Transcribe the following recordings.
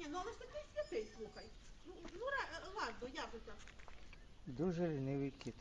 Ні, ну але ж такий святий, слухай. Ну, ну ра- ладно, я вже так. Дуже лінивий кіт.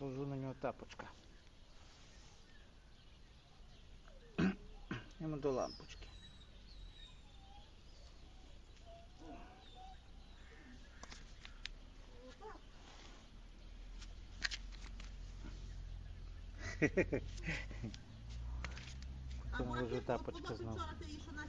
Ложу на нього тапочка. Йому до лампочки. Ну так. А Тому може, ложу от тапочка знову. вчора ти тому не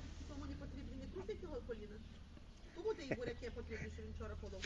труси цього коліна? Кому ти їй буряки потрібні, що він вчора подав?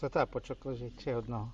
Це тапочок лежить ще одного.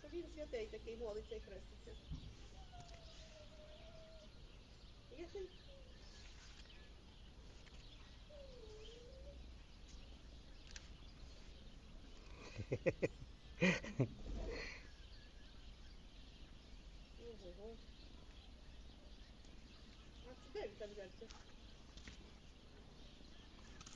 Що він святий такий молиться і хреститься. Я ще й- Ого. А це де він там взявся? Що не бачила всього перстути на нього, забити. і метати.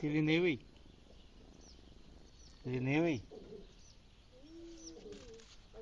Ти лінивий? Лінивий? А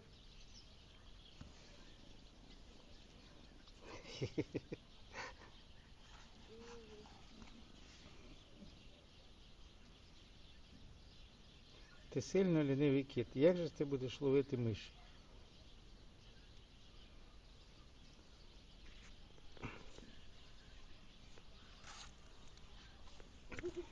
Ти сильно лінивий кіт. Як же ти будеш ловити миші?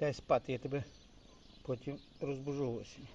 Дай спати, я тебе потім розбужу осінь.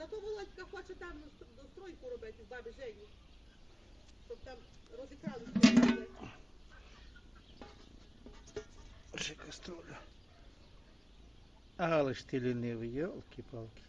Зато Володька хоче там ст- достройку робити з баби Жені. Щоб там розікрали. Ще каструлю. Але ж ти лінивий, йолки-палки.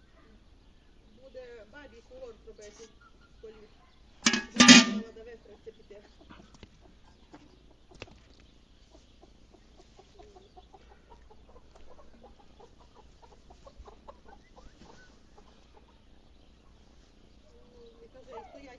Буде бабі курорт робити в колі. Треба до вистрочці піти. І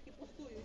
стоять пустують.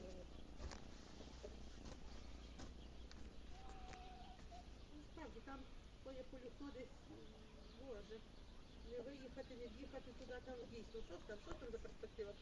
Ну, там твоє полюхно десь, м, боже, не виїхати, не в'їхати туди, там дійсно. Що там, що там за перспектива?